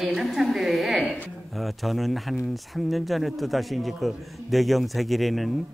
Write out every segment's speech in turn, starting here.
장애인 합창대회에 어, 저는 한 3년 전에 또 다시 이제 그 뇌경색이라는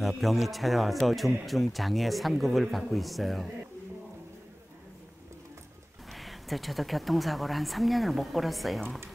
어, 병이 찾아와서 중증 장애 3급을 받고 있어요. 그래서 저도 교통사고를 한 3년을 못 걸었어요.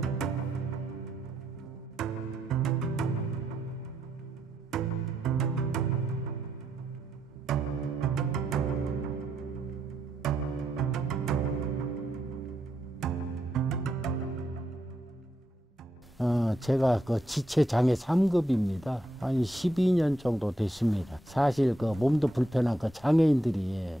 제가 그 지체 장애 3급입니다. 한 12년 정도 됐습니다. 사실 그 몸도 불편한 그 장애인들이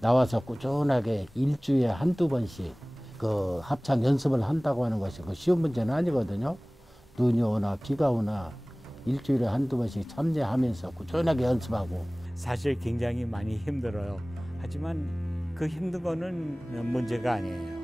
나와서 꾸준하게 일주일에 한두 번씩 그 합창 연습을 한다고 하는 것이 그 쉬운 문제는 아니거든요. 눈이 오나 비가 오나 일주일에 한두 번씩 참여하면서 꾸준하게 연습하고 사실 굉장히 많이 힘들어요. 하지만 그 힘든 거는 문제가 아니에요.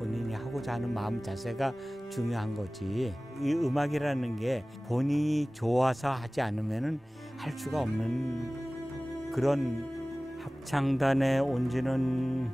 본인이 하고자 하는 마음 자세가 중요한 거지. 이 음악이라는 게 본인이 좋아서 하지 않으면 할 수가 없는 그런 합창단에 온 지는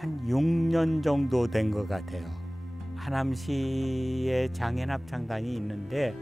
한 6년 정도 된 것 같아요. 하남시에 장애인 합창단이 있는데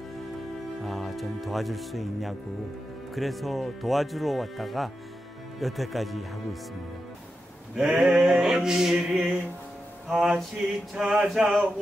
아, 좀 도와줄 수 있냐고 그래서 도와주러 왔다가 여태까지 하고 있습니다. 내일이 다시 찾아오기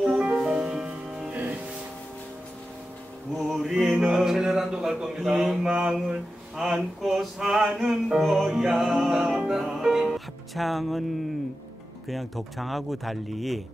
우리는. 희망을 안고 사는 거야 합창은 그냥 독창하고 달리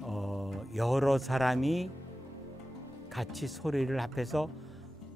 어, 여러 사람이 같이 소리를 합해서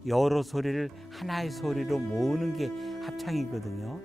여러 소리를 하나의 소리로 모으는 게 합창이거든요.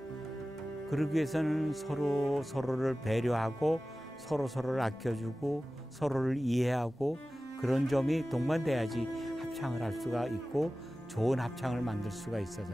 그러기 위해서는 서로 서로를 배려하고 서로 서로를 아껴주고 서로를 이해하고 그런 점이 동반돼야지 합창을 할 수가 있고 좋은 합창을 만들 수가 있어서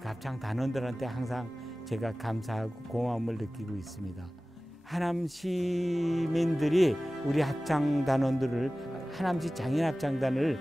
그 합창 단원들한테 항상 제가 감사하고 고마움을 느끼고 있습니다. 하남 시민들이 우리 합창 단원들을 하남시 장인 합창단을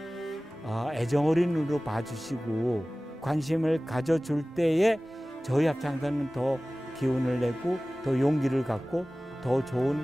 어, 애정어린 눈으로 봐주시고 관심을 가져줄 때에 저희 합창단은 더 기운을 내고 더 용기를 갖고 더 좋은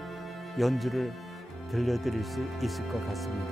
연주를 들려드릴 수 있을 것 같습니다.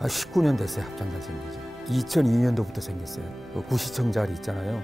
아, 19년 됐어요 합창단 생기죠. 2002년도부터 생겼어요. 그 구시청 자리 있잖아요.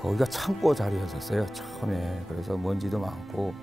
거기가 창고 자리였었어요 처음에. 그래서 먼지도 많고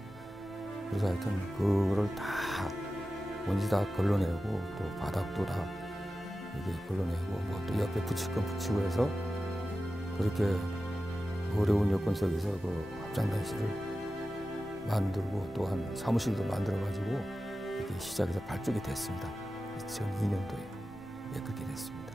그래서 하여튼 그거를 다 먼지 다 걸러내고 또 바닥도 다 이게 걸러내고 뭐 또 옆에 붙일 건 붙이고 해서 그렇게 어려운 여건 속에서 그 합창단실을 만들고 또한 사무실도 만들어 가지고 이렇게 시작해서 발족이 됐습니다. 2002년도에 예, 그렇게 됐습니다.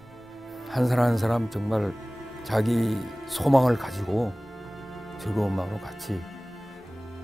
한 사람 한 사람 정말 자기 소망을 가지고 즐거운 마음으로 같이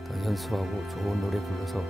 더 연습하고 좋은 노래 불러서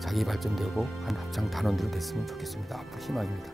자기 발전되고 한 합창 단원들이 됐으면 좋겠습니다. 앞으로 희망입니다.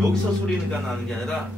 여기서 소리가 나는 게 아니라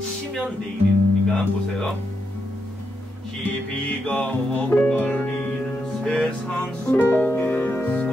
치면 내일이니까 보세요. 희비가 엇갈리는 세상 속에서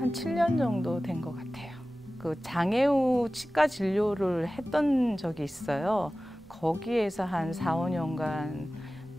한 7년 정도 된 것 같아요. 그 장애 후 치과 진료를 했던 적이 있어요. 거기에서 한 4, 5년간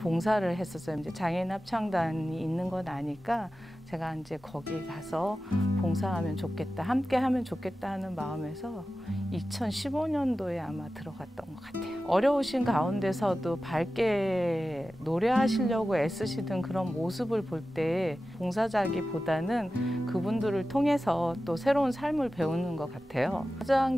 봉사를 했었어요. 이제 장애인 합창단이 있는 건 아니까 제가 이제 거기 가서 봉사하면 좋겠다, 함께 하면 좋겠다 하는 마음에서 2015년도에 아마 들어갔던 것 같아요. 어려우신 가운데서도 밝게 노래하시려고 애쓰시던 그런 모습을 볼 때 봉사자기보다는 그분들을 통해서 또 새로운 삶을 배우는 것 같아요. 가장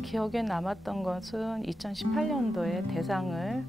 기억에 남았던 것은 2018년도에 대상을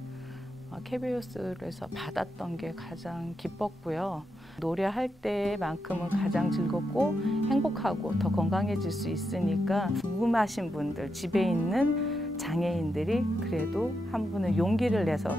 KBS에서 받았던 게 가장 기뻤고요. 노래할 때만큼은 가장 즐겁고 행복하고 더 건강해질 수 있으니까 궁금하신 분들, 집에 있는 장애인들이 그래도 한 분은 용기를 내서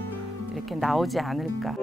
이렇게 나오지 않을까.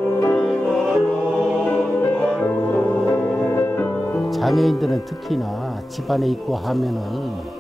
장애인들은 특히나 집안에 있고 하면은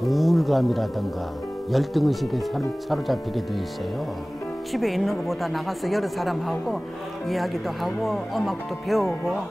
우울감이라든가 열등의식에 사로- 사로잡히게 돼 있어요. 집에 있는 것보다 나가서 여러 사람하고 이야기도 하고 음악도 배우고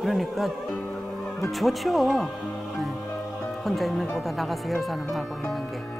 그러니까 뭐 좋죠. 네. 혼자 있는 것보다 나가서 여러 사람하고 있는 게.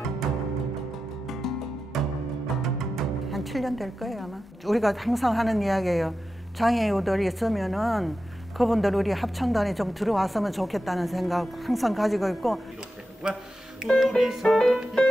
7년 될 거예요 아마. 우리가 항상 하는 이야기예요. 장애우들이 있으면은 그분들 우리 합창단에 좀 들어왔으면 좋겠다는 생각 항상 가지고 있고 뭐야? 우리 산 이거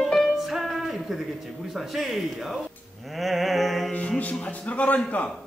사 이렇게 되겠지. 우리 산 시야. 에이. 숨 쉬고 같이 들어가라니까.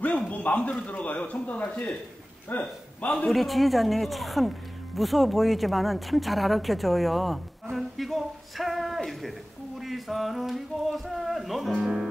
왜 뭐 마음대로 들어가요? 처음부터 다시. 네, 마음대로 우리 들어가. 지휘자님이 참 무서워 보이지만은 참 잘 가르쳐 줘요. 산은 이거 사 이렇게 돼. 우리 산은 이거 사. 너너. 삼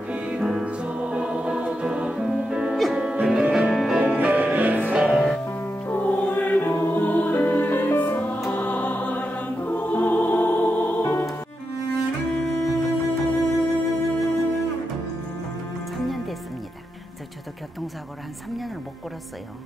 교통사고를 한 3년을 못 걸었어요.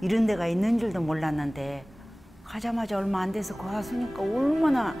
이런 데가 있는 줄도 몰랐는데 가자마자 얼마 안 돼서 그 왔으니까 얼마나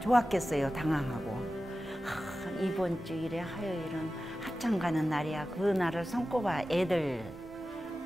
좋았겠어요. 당황하고. 하, 이번 주일에 화요일은 합창 가는 날이야. 그 날을 손꼽아 애들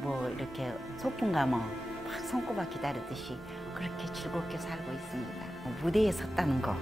뭐 이렇게 소풍 가면 막 손꼽아 기다리듯이 그렇게 즐겁게 살고 있습니다. 무대에 섰다는 거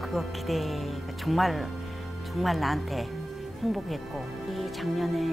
그거 기대가 정말 정말 나한테 행복했고 이 작년에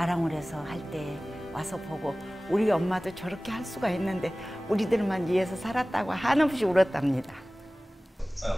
아랑홀에서 할 때 와서 보고 우리 엄마도 저렇게 할 수가 있는데 우리들만 위해서 살았다고 한없이 울었답니다.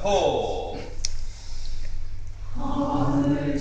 호. 하늘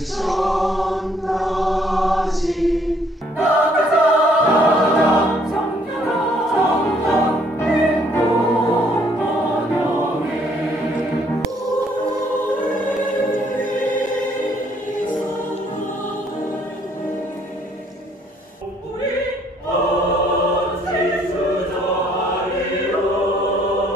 천나지 나가서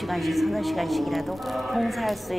시간씩 3시간씩이라도 봉사할 수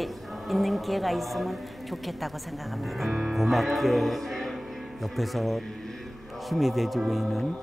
있는 기회가 있으면 좋겠다고 생각합니다. 고맙게 옆에서 힘이 돼주고 있는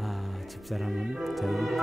아, 집사람은 저희 부인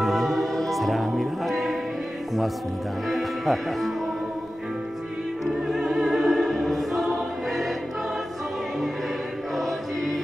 사랑합니다. 고맙습니다.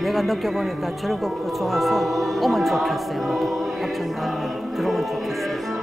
내가 느껴보니까 즐겁고 좋아서 오면 좋겠어요. 합천 가면 들어오면 좋겠어요.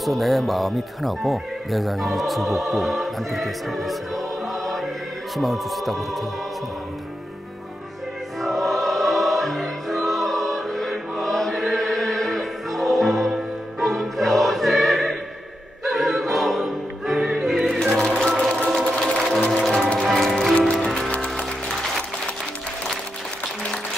함으로써 내 마음이 편하고 내 삶이 즐겁고 난 그렇게 살고 있어요. 희망을 줄 수 있다고 그렇게 생각합니다.